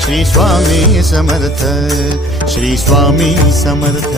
श्री स्वामी समर्थ श्री स्वामी समर्थ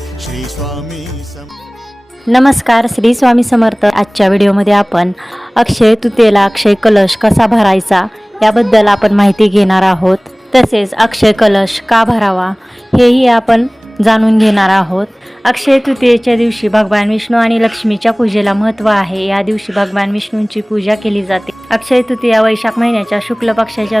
श्री स्वामी समर्थ नमस्कार श्री स्वामी समर्थ. आजच्या व्हिडिओमध्ये आपण अक्षय तुतेला अक्षय कलश कसा भरायचा याबद्दल आपण माहिती घेणार आहोत. तसेच अक्षय कलश का भरावा हेही आपण जाणून घेणार आहोत. अक्षय तृतीयेच्या दिवशी भगवान विष्णू आणि लक्ष्मीच्या पूजेला महत्त्व आहे. या दिवशी भगवान विष्णूंची पूजा केली जाते. अक्षय तृतीया वैशाख महिन्याच्या शुक्ल पक्षाच्या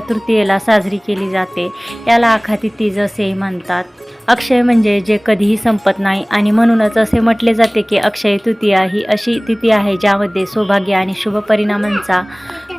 तृतीयेला साजरी केली जाते. याला आखातिथी जसे म्हणतात. अक्षय म्हणजे जे कधीही संपत नाही आणि म्हणूनच असे म्हटले जाते की अक्षय तृतीया ही अशी तिथी आहे ज्यामध्ये सौभाग्य आणि शुभ परिणामांचा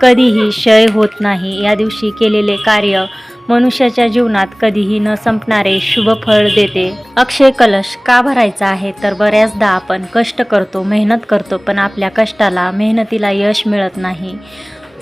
कधीही क्षय होत नाही. या दिवशी केलेले कार्य मनुष्याच्या जीवनात कधीही न संपणारे शुभ फळ देते. अक्षय कलश का भरायचा आहे? तर बऱ्याचदा आपण कष्ट करतो मेहनत करतो पण आपल्या कष्टाला मेहनतीला यश मिळत नाही.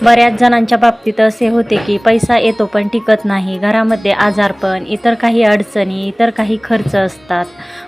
बऱ्याच जणांच्या बाबतीत असे होते की पैसा येतो पण टिकत नाही. घरामध्ये आजारपण इतर काही अडचणी इतर काही खर्च असतात.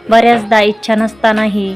बऱ्याचदा इच्छा नसतानाही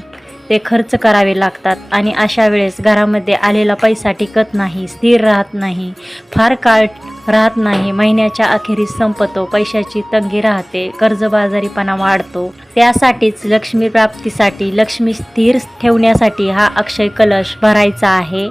ते खर्च करावे लागतात आणि अशा वेळेस घरामध्ये आलेला पैसा टिकत नाही स्थिर राहत नाही. फार काळ राहत नाही. महिन्याच्या अखेरीस संपतो. पैशाची तंगी राहते. कर्जबाजारीपणा वाढतो. त्यासाठीच लक्ष्मी प्राप्तीसाठी लक्ष्मी स्थिर ठेवण्यासाठी हा अक्षय कलश भरायचा आहे.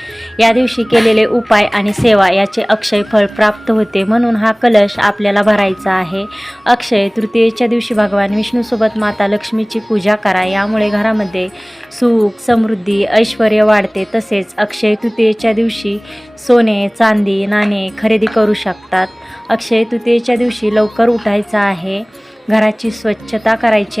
या दिवशी केलेले उपाय आणि सेवा याचे अक्षय फळ प्राप्त होते म्हणून हा कलश आपल्याला भरायचा आहे. अक्षय तृतीयेच्या दिवशी भगवान विष्णूसोबत माता लक्ष्मीची पूजा करा. यामुळे घरामध्ये सुख समृद्धी ऐश्वर वाढते. तसेच अक्षय तृतीयेच्या दिवशी सोने चांदी नाणे खरेदी करू शकतात. अक्षय तृतीयेच्या दिवशी लवकर उठायचं आहे. घराची स्वच्छता करायची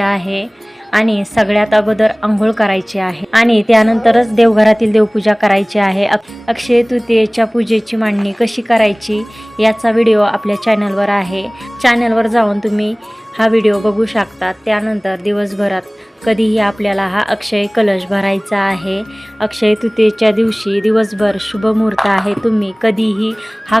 आहे आणि सगळ्यात अगोदर आंघोळ करायची आहे आणि त्यानंतरच देवघरातील देवपूजा करायची आहे. अक्षय तृतीयेच्या पूजेची मांडणी कशी करायची याचा व्हिडिओ आपल्या चॅनलवर आहे. चॅनलवर जाऊन तुम्ही हा व्हिडिओ बघू शकता. त्यानंतर दिवसभरात कधीही आपल्याला हा अक्षय कलश भरायचा आहे. अक्षय तृतीयेच्या दिवशी दिवसभर शुभ मुहूर्त आहे. तुम्ही कधीही हा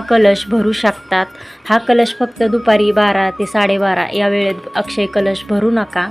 कलश भरू शकतात. हा कलश फक्त दुपारी बारा ते साडेबारा या वेळेत अक्षय कलश भरू नका.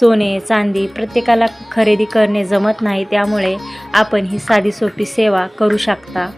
सोने चांदी प्रत्येकाला खरेदी करणे जमत नाही. त्यामुळे आपण ही साधी सोपी सेवा करू शकता.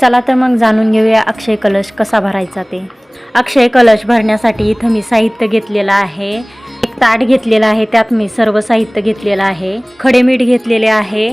चला तर मग जाणून घेऊया अक्षय कलश कसा भरायचा ते. अक्षय कलश भरण्यासाठी इथं मी साहित्य घेतलेलं आहे. एक ताट घेतलेलं आहे त्यात मी सर्व साहित्य घेतलेलं आहे. खडे मीठ घेतलेले आहे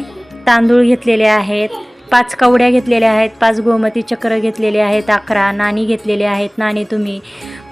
तांदूळ घेतलेले आहेत पाच कवड्या घेतलेल्या आहेत पाच गोमती चक्र घेतलेले आहेत अकरा नाणी घेतलेले आहेत. नाणी तुम्ही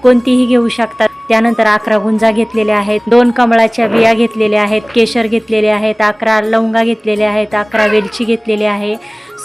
कोणतीही घेऊ शकता. त्यानंतर अकरा गुंजा घेतलेल्या आहेत दोन कमळाच्या बिया घेतलेल्या आहेत केशर घेतलेले आहेत अकरा लवंगा घेतलेल्या आहेत अकरा वेलची घेतलेली आहे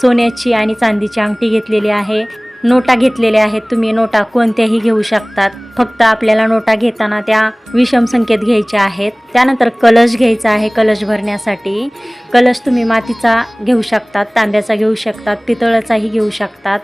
सोन्याची आणि चांदीची अंगठी घेतलेली आहे. नोटा घेतलेल्या आहेत. तुम्ही नोटा कोणत्याही घेऊ शकतात. फक्त आपल्याला नोटा घेताना त्या विषम संकेत घ्यायच्या आहेत. त्यानंतर कलश घ्यायचा आहे कलश भरण्यासाठी. कलश तुम्ही मातीचा घेऊ शकतात तांब्याचा घेऊ शकतात पितळाचाही घेऊ शकतात.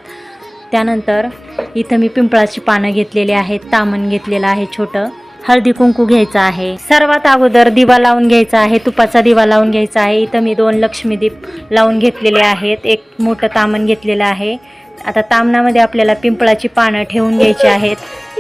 त्यानंतर इथं मी पिंपळाची पानं घेतलेली आहेत तामण घेतलेलं आहे छोटं. हळदी कुंकू घ्यायचा आहे. सर्वात अगोदर दिवा लावून घ्यायचा आहे तुपाचा दिवा लावून घ्यायचा आहे. इथं मी दोन लक्ष्मीदीप लावून घेतलेले आहेत. एक मोठं तामण घेतलेलं आहे. आता तामणामध्ये आपल्याला पिंपळाची पानं ठेवून घ्यायची आहेत.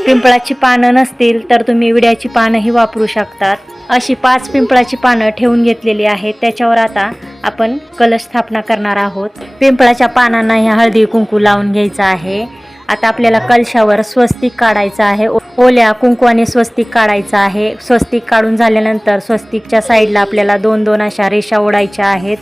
पिंपळाची पानं नसतील तर तुम्ही विड्याची पानंही वापरू शकतात. अशी पाच पिंपळाची पानं ठेवून घेतलेली आहेत. त्याच्यावर आता आपण कलश स्थापना करणार आहोत. पिंपळाच्या पानांना ह्या हळदी कुंकू लावून घ्यायचं आहे. आता आपल्याला कलशावर स्वस्तिक काढायचं आहे. ओ- ओल्या कुंकवाने स्वस्तिक काढायचं आहे. स्वस्तिक काढून झाल्यानंतर स्वस्तिकच्या साईडला आपल्याला दोन दोन अशा रेषा ओढायच्या आहेत.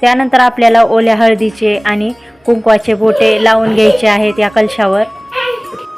त्यानंतर आपल्याला ओल्या हळदीचे आणि कुंकवाचे बोटे लावून घ्यायचे आहेत या कलशावर.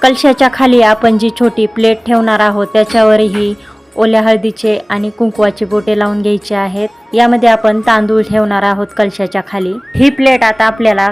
कलशाच्या खाली आपण जी छोटी प्लेट ठेवणार आहोत त्याच्यावरही ओल्या हळदीचे आणि कुंकवाचे बोटे लावून घ्यायचे आहेत. यामध्ये आपण तांदूळ ठेवणार आहोत कलशाच्या खाली. ही प्लेट आता आपल्याला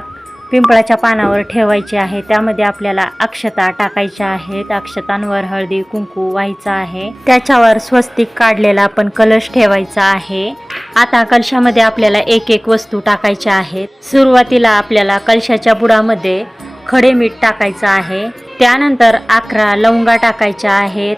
पिंपळाच्या पानावर ठेवायची आहे. त्यामध्ये आपल्याला अक्षता टाकायच्या आहेत. अक्षतांवर हळदी कुंकू व्हायचं आहे. त्याच्यावर स्वस्तिक काढलेला आपण कलश ठेवायचा आहे. आता कलशामध्ये आपल्याला एक एक वस्तू टाकायच्या आहेत. सुरुवातीला आपल्याला कलशाच्या बुडामध्ये खडे मीठ टाकायचं आहे. त्यानंतर अकरा लवंगा टाकायच्या आहेत.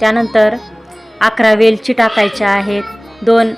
त्यानंतर अकरा वेलची टाकायच्या आहेत. दोन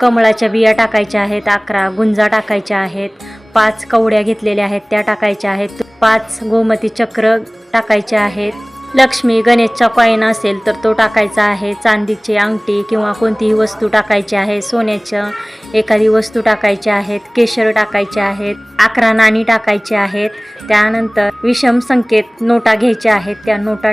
कमळाच्या बिया टाकायच्या आहेत. अकरा गुंजा टाकायच्या आहेत. पाच कवड्या घेतलेल्या आहेत त्या टाकायच्या आहेत. पाच गोमती चक्र टाकायचे आहेत. लक्ष्मी गणेशचा कॉईन असेल तर तो टाकायचा आहे. चांदीची अंगठी किंवा कोणतीही वस्तू टाकायची आहे. सोन्याचं एखादी वस्तू टाकायची आहेत. केशर टाकायचे आहेत. अकरा नाणी टाकायची आहेत. त्यानंतर विषम संकेत नोटा घ्यायच्या आहेत. त्या नोटा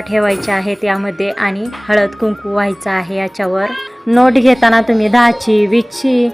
ठेवायच्या आहेत यामध्ये आणि हळद कुंकू व्हायचं आहे याच्यावर. नोट घेताना तुम्ही दहाची वीसची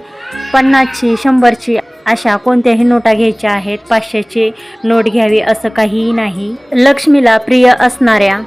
पन्नासची शंभरची अशा कोणत्याही नोटा घ्यायच्या आहेत. पाचशेची नोट घ्यावी असं काहीही नाही. लक्ष्मीला प्रिय असणाऱ्या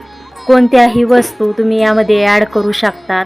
कोणत्याही वस्तू तुम्ही यामध्ये ॲड करू शकतात.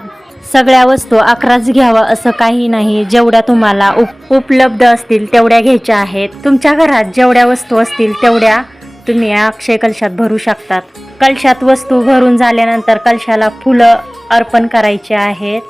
सगळ्या वस्तू अकराच घ्यावा असं काही नाही. जेवढ्या तुम्हाला उप उपलब्ध असतील तेवढ्या घ्यायच्या आहेत. तुमच्या घरात जेवढ्या वस्तू असतील तेवढ्या तुम्ही या अक्षय कलशात भरू शकतात. कलशात वस्तू भरून झाल्यानंतर कलशाला फुलं अर्पण करायचे आहेत.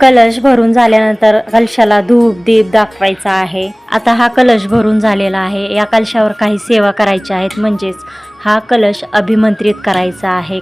कलश भरून झाल्यानंतर कलशाला धूप दीप दाखवायचा आहे. आता हा कलश भरून झालेला आहे. या कलशावर काही सेवा करायच्या आहेत. म्हणजेच हा कलश अभिमंत्रित करायचा आहे.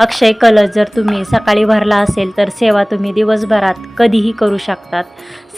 अक्षय कलश जर तुम्ही सकाळी भरला असेल तर सेवा तुम्ही दिवसभरात कधीही करू शकतात.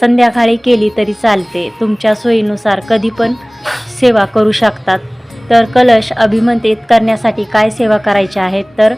संध्याकाळी केली तरी चालते. तुमच्या सोयीनुसार कधी पण सेवा करू शकतात. तर कलश अभिमंत्रित करण्यासाठी काय सेवा करायच्या आहेत तर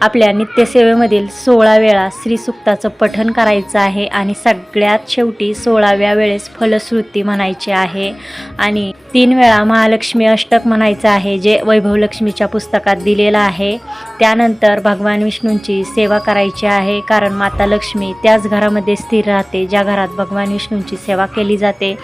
आपल्या नित्यसेवेमधील सोळा वेळा श्रीसुक्ताचं पठन करायचं आहे आणि सगळ्यात शेवटी सोळाव्या वेळेस फलश्रुती म्हणायची आहे. आणि तीन वेळा महालक्ष्मी अष्टक म्हणायचं आहे जे वैभवलक्ष्मीच्या पुस्तकात दिलेलं आहे. त्यानंतर भगवान विष्णूंची सेवा करायची आहे कारण माता लक्ष्मी त्याच घरामध्ये स्थिर राहते ज्या घरात भगवान विष्णूंची सेवा केली जाते.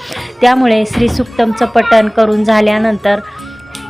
त्यामुळे श्रीसुक्तमचं पठन करून झाल्यानंतर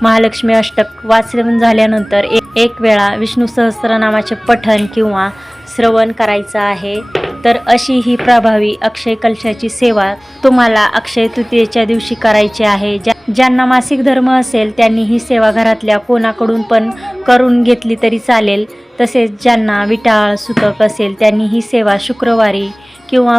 महालक्ष्मी अष्टक वाचून झाल्यानंतर एक एक वेळा विष्णू सहस्रनामाचे पठण किंवा श्रवण करायचं आहे. तर अशी ही प्रभावी अक्षय कलशाची सेवा तुम्हाला अक्षय तृतीयेच्या दिवशी करायची आहे. ज्या ज्यांना मासिक धर्म असेल त्यांनी ही सेवा घरातल्या कोणाकडून पण करून घेतली तरी चालेल. तसेच ज्यांना विटाळ सुतक असेल त्यांनी ही सेवा शुक्रवारी किंवा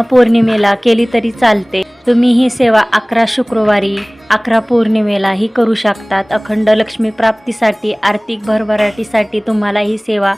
पौर्णिमेला केली तरी चालते. तुम्ही ही सेवा अकरा शुक्रवारी अकरा पौर्णिमेलाही करू शकतात. अखंड लक्ष्मी प्राप्तीसाठी आर्थिक भरभराटीसाठी तुम्हाला ही सेवा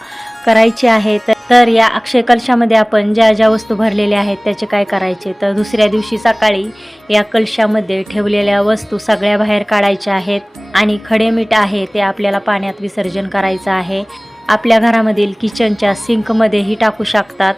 करायची आहे. तर- तर या अक्षय कलशामध्ये आपण ज्या ज्या वस्तू भरलेल्या आहेत त्याचे काय करायचे? तर दुसऱ्या दिवशी सकाळी या कलशामध्ये ठेवलेल्या वस्तू सगळ्या बाहेर काढायच्या आहेत आणि खडे मीठ आहे ते आपल्याला पाण्यात विसर्जन करायचं आहे. आपल्या घरामधील किचनच्या सिंकमध्येही टाकू शकतात.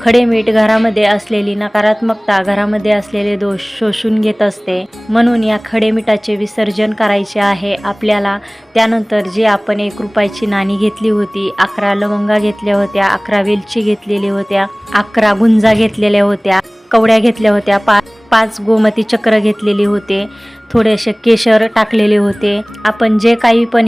खडे मीठ घरामध्ये असलेली नकारात्मकता घरामध्ये असलेले दोष शोषून घेत असते. म्हणून या खडे मिठाचे विसर्जन करायचे आहे. आपल्याला त्यानंतर जे आपण एक रुपयाची नाणी घेतली होती अकरा लवंगा घेतल्या होत्या अकरा वेलची घेतलेली होत्या अकरा गुंजा घेतलेल्या होत्या कवड्या घेतल्या होत्या पा पाच गोमती चक्र घेतलेली होते. थोडेसे केशर टाकलेले होते. आपण जे काही पण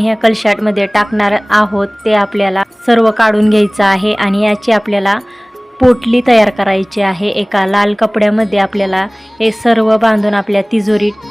ह्या कलशाटमध्ये टाकणार आहोत ते आपल्याला सर्व काढून घ्यायचं आहे आणि याची आपल्याला पोटली तयार करायची आहे. एका लाल कपड्यामध्ये आपल्याला हे सर्व बांधून आपल्या तिजोरीत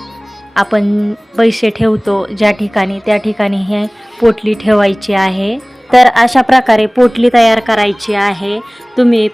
आपण पैसे ठेवतो. ज्या ठिकाणी त्या ठिकाणी हे पोटली ठेवायची आहे. तर अशा प्रकारे पोटली तयार करायची आहे. तुम्ही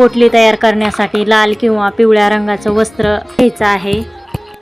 पोटली तयार करण्यासाठी लाल किंवा पिवळ्या रंगाचं वस्त्र घ्यायचं आहे.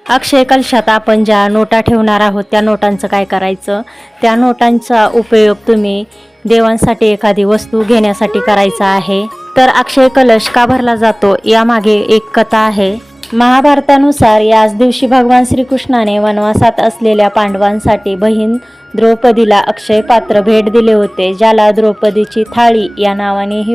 अक्षय कलशात आपण ज्या नोटा ठेवणार आहोत त्या नोटांचं काय करायचं? त्या नोटांचा उपयोग तुम्ही देवांसाठी एखादी वस्तू घेण्यासाठी करायचा आहे. तर अक्षय कलश का भरला जातो? यामागे एक कथा आहे. महाभारतानुसार याच दिवशी भगवान श्रीकृष्णाने वनवासात असलेल्या पांडवांसाठी बहीण द्रौपदीला अक्षय पात्र भेट दिले होते ज्याला द्रौपदीची थाळी या नावानेही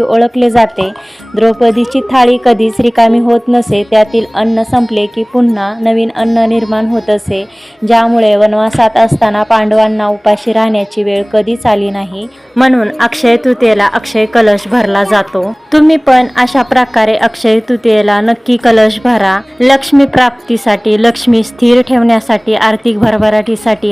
ओळखले जाते. द्रौपदीची थाळी कधीच रिकामी होत नसे त्यातील अन्न संपले की पुन्हा नवीन अन्न निर्माण होत असे. ज्यामुळे वनवासात असताना पांडवांना उपाशी राहण्याची वेळ कधीच आली नाही. म्हणून अक्षय तृतीयेला अक्षय कलश भरला जातो. तुम्ही पण अशा प्रकारे अक्षय तृतीयेला नक्की कलश भरा. लक्ष्मी प्राप्तीसाठी लक्ष्मी स्थिर ठेवण्यासाठी आर्थिक भरभराटीसाठी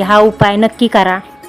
हा उपाय नक्की करा.